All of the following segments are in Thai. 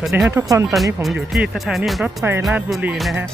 สวัสดีครับทุกคนตอนนี้ผมอยู่ที่สถานีรถไฟลาดบุรีนะฮะ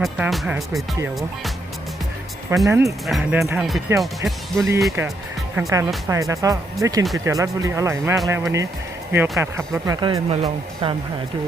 มาตามหาก๋วยเตี๋ยว วันนั้นอ่าเดินทางไปเที่ยวเพชรบุรีกับทางการรถไฟแล้วก็ได้กินก๋วยเตี๋ยวลาดบุรีอร่อยมากแล้ววันนี้มีโอกาสขับรถมาก็เลยมาลองตามหาดู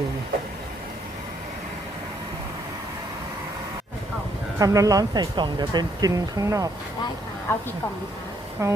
ทำร้อนๆใส่กล่องเดี๋ยวเป็นกินข้างนอก ได้ค่ะ เอากี่กล่องดีคะเอา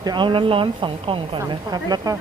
เดี๋ยวเอาร้อนๆสองกล่องก่อนนะครับสองกล่องแล้วก็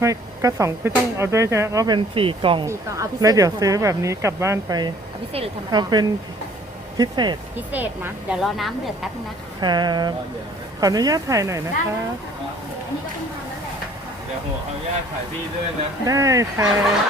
ไม่ ก็สองไม่ต้องเอาด้วยใช่ไหมก็เป็นสี่กล่อง สี่กล่องเอาพิเศษแล้วเดี๋ยวหรืซื้อธรรมดาแบบนี้กลับบ้านไป เอาพิเศษหรือธรรมดาเอาเป็นพิเศษพิเศษนะ เดี๋ยวรอน้ำเดือดแป๊บนึงนะคะครับขออนุญาตถ่ายหน่อยนะได้ครัได้บค่ะอันนี้ก็ต้องมาแล้วแหละเดี๋ยวผมขออนุญาตถ่ายพี่ด้วยนะได้ครับ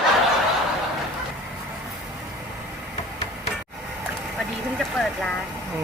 พอดีเพิ่งจะเปิดร้าน โอ้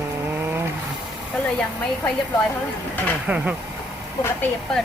ก็เลยยังไม่ค่อยเรียบร้อยเท่าไหร่ ปกติเปิด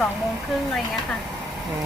สองโมงครึ่งอะไรเงี้ยค่ะ โอ้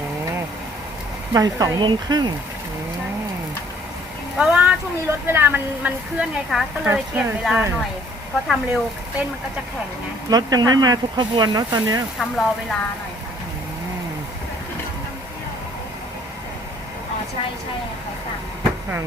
บ่ายสองโมงครึ่งอืมเพราะว่าช่วงนี้รถเวลามันมันเคลื่อนไงคะ ก็เลยใช่เปลี่ยนเวลาใช่หน่อยเพราะทำเร็วเต้นมันก็จะแข็งไงรถยังไม่มาทุกขบวนเนาะตอนเนี้ยทำรอเวลาหน่อยค่ะ อืมอ๋อใช่ใช่เขาสั่งสั่ง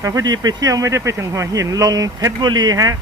แล้วพอดีไปเที่ยวไม่ได้ไปถึงหัวหินลงเพชรบุรีฮะ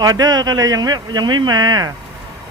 ออเดอร์ก็เลยยังไม่ยังไม่มา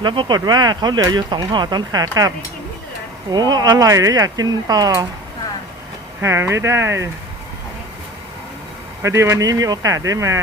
แล้วปรากฏว่าเขาเหลืออยู่สองห่อตอนขากลับโอ้อร่อยเลยอยากกินต่อค่ะหาไม่ได้พอดีวันนี้มีโอกาสได้มา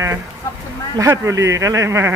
ขอบคุณมากลาดบุรีก็เลยมา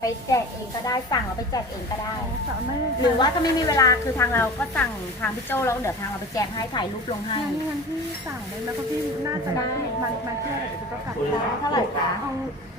ไปแจกเองก็ได้ สั่งเราไปแจกเองก็ได้หรือว่าถ้าไม่มีเวลาคือทางเราก็สั่งทางพี่โจแล้วเดี๋ยวทางเราไปแจกให้ถ่ายรูปลงให้ งั้นงั้นพี่สั่งได้ไหมเพราะพี่น่าจะได้มันมันเที่ยวเดี๋ยวจะต้องกลับเท่าไหร่คะเอา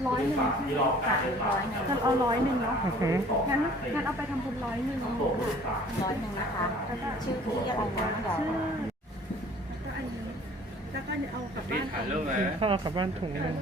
ร้อยหนึ่งพี่ค่ะร้อยหนึ่งจะเอาร้อยหนึ่งเนาะอือหืองั้นงั้นเอาไปทำบุญร้อยหนึ่งค่ะร้อยหนึ่งนะคะ ชื่อพี่อะไรนะเดี๋ยวชื่อแล้วก็อันนี้แล้วก็เอากลับพี่บ้านถ่ายรูปไหมเขาเอากลับบ้านถุงหนึง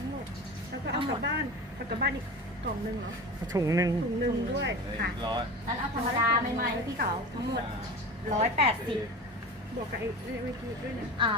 ทั้งหมด แล้วก็เอากลับบ้านเอากลับบ้านอีกกล่องหนึ่งเหรอถุงหนึ่งถุงหนึ่งด้วย ค่ะ ร้อยนั้นเอาธรรมดาใหม่ๆแล้วพี่เก๋าทั้งหมด ร้อยแปดสิบ บวกกับไอ้ไอ้เมื่อกี้ด้วยเนี่ยอ่า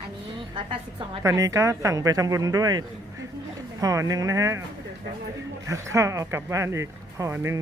อันนี้ร้อยแปดสิบสองร้อยตอนนี้ก็สั่งไปทำบุญด้วยให้พี่ให้เป็นแบงค์ห่อหนึ่งนะฮะ เดี๋ยวแบงค์ร้อยที่หมด แล้วก็เอากลับบ้านอีกห่อหนึ่ง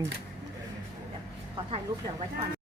ขอถ่ายรูปเดี๋ยวไว้ก่อน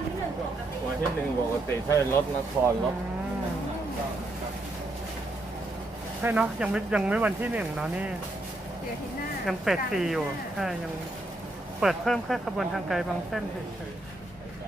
วันที่หนึ่งปกติวันที่หนึ่งปกติถ้ารถนครรถใช่เนาะยังไม่ยังไม่วันที่หนึ่งเนาะนี่เดี๋ยวอาทีหน้ายัยังเป็ดซีอยู่ใช่ยังเปิดเพิ่มแค่ขบวนทางไกลบางเส้นเฉย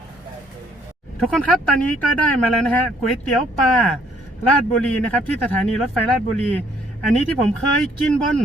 ๆทุกคนครับตอนนี้ก็ได้มาแล้วนะฮะก๋วยเตี๋ยวปลาลาดบุรีนะครับ ที่สถานีรถไฟลาดบุรี อันนี้ที่ผมเคยกินบน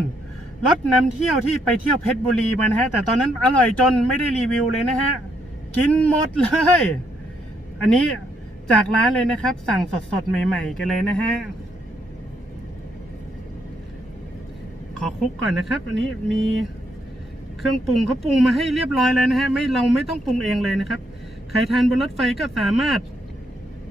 รถนำเที่ยวที่ไปเที่ยวเพชรบุรีมานะฮะแต่ตอนนั้นอร่อยจนไม่ได้รีวิวเลยนะฮะ กินหมดเลย อันนี้จากร้านเลยนะครับ สั่งสดๆ ใหม่ ๆ กันเลยนะฮะ ขอคุกก่อนนะครับ อันนี้มีเครื่องปรุงเขาปรุงมาให้เรียบร้อยแล้วนะฮะ ไม่เราไม่ต้องปรุงเองเลยนะครับ ใครทานบนรถไฟก็สามารถ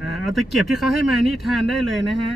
อาเอาตะเกียบที่เขาให้มานี่ทานได้เลยนะฮะ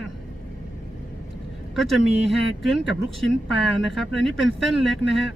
ก็จะมีแฮกึ้นกับลูกชิ้นปลานะครับ และนี่เป็นเส้นเล็กนะฮะ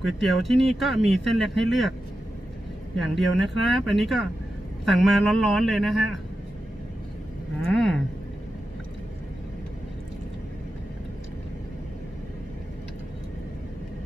ก๋วยเตี๋ยวที่นี่ก็มีเส้นเล็กให้เลือก อย่างเดียวนะครับ อันนี้ก็สั่งมาร้อนๆเลยนะฮะอืม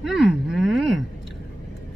อืมอืม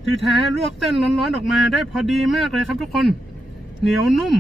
ที่แท้ลวกเส้นร้อนๆออกมาได้พอดีมากเลยครับทุกคน เหนียวนุ่ม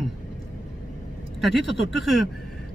แต่ที่สุดๆก็คือ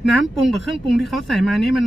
น้ำปรุงกับเครื่องปรุงที่เขาใส่มานี่มัน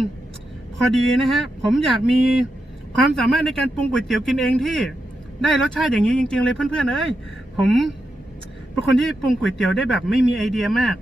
พอดีนะฮะ ผมอยากมีความสามารถในการปรุงก๋วยเตี๋ยวกินเองที่ ได้รสชาติอย่างนี้จริง ๆ เลยเพื่อนๆเอ้ยผมเป็นคนที่ปรุงก๋วยเตี๋ยวได้แบบไม่มีไอเดียมาก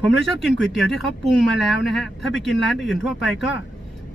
ผมเลยชอบกินก๋วยเตี๋ยวที่เขาปรุงมาแล้วนะฮะถ้าไปกินร้านอื่นทั่วไปก็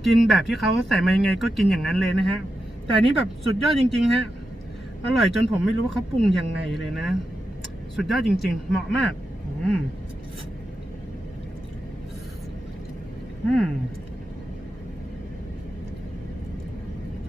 กินแบบที่เขาใส่มายังไงก็กินอย่างนั้นเลยนะฮะแต่นี้แบบสุดยอดจริง ๆ ฮะ อร่อยจนผมไม่รู้ว่าเขาปรุงยังไงเลยนะ สุดยอดจริง ๆ เหมาะมาก อืมอืม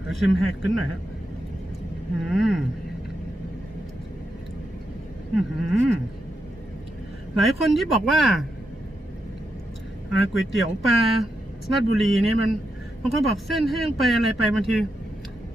ขอชิมแฮกกันหน่อยฮะ อืมอือหือหลายคนที่บอกว่าก๋วยเตี๋ยวปลาราชบุรีเนี่ยมันบางคนบอกเส้นแห้งไปอะไรไปบางที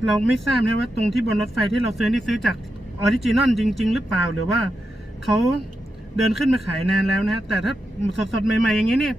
เราไม่ทราบนะว่าตรงที่บนรถไฟที่เราซื้อนี่ซื้อจากออริจินอลจริง ๆ หรือเปล่าหรือว่าเขาเดินขึ้นมาขายนานแล้วนะฮะแต่ถ้าสดๆใหม่ ๆ อย่างนี้เนี่ย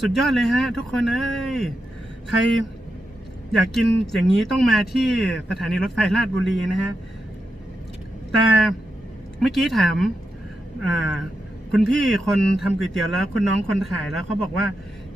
สุดยอดเลยฮะ ทุกคนเอ้ยใคร อยากกินอย่างนี้ต้องมาที่สถานีรถไฟลาดบุรีนะฮะ แต่เมื่อกี้ถามคุณพี่คนทำก๋วยเตี๋ยวแล้วคุณน้องคนขายแล้วเขาบอกว่า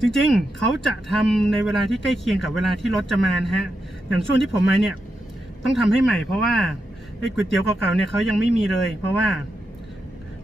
จริง ๆ เขาจะทำในเวลาที่ใกล้เคียงกับเวลาที่รถจะมานะฮะ อย่างช่วงที่ผมมาเนี่ย ต้องทำให้ใหม่เพราะว่าไอ้ก๋วยเตี๋ยวเก่าๆเนี่ยเขายังไม่มีเลย เพราะว่า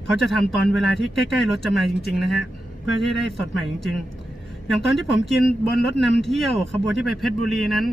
เขาจะทำตอนเวลาที่ใกล้ๆรถจะมาจริง ๆ นะฮะ เพื่อที่ได้สดใหม่จริง ๆ อย่างตอนที่ผมกินบนรถนำเที่ยวขบวนที่ไปเพชรบุรีนั้น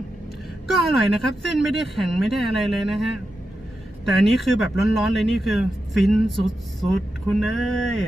ก็อร่อยนะครับ เส้นไม่ได้แข็งไม่ได้อะไรเลยนะฮะ แต่อันนี้คือแบบร้อนๆเลยนี่คือ ฟินสุดๆคุณเอ้ย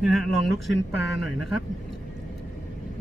นี่ฮะลองลูกชิ้นปลาหน่อยนะครับ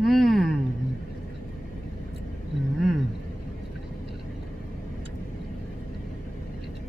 อืม อืม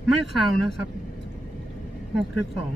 ไม่คาวนะครับหกสิบสอง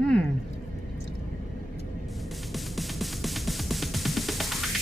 อืม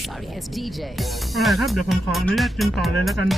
Sorry, it's DJ. อร่อยครับ เดี๋ยวผมขออนุญาตกินต่อเลยแล้วกัน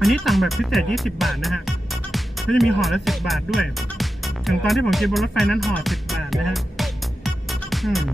อันนี้สั่งแบบพิเศษ 20 บาทนะฮะก็จะมีห่อละ 10 บาทด้วย อย่างตอนที่ผมกินบนรถไฟนั้นห่อ 10 บาทนะฮะ อืม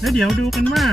แล้วเดี๋ยวดูกันว่า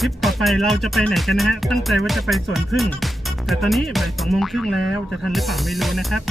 คลิปต่อไปเราจะไปไหนกันนะฮะ ตั้งใจว่าจะไปสวนพึ่ง แต่ตอนนี้บ่ายสองโมงครึ่งแล้วจะทันหรือเปล่าไม่รู้นะครับ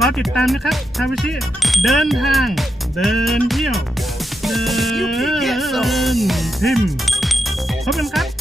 รอติดตามนะครับทาวิชิเดินทาง เดินเที่ยว เดินทิมพบกันครับ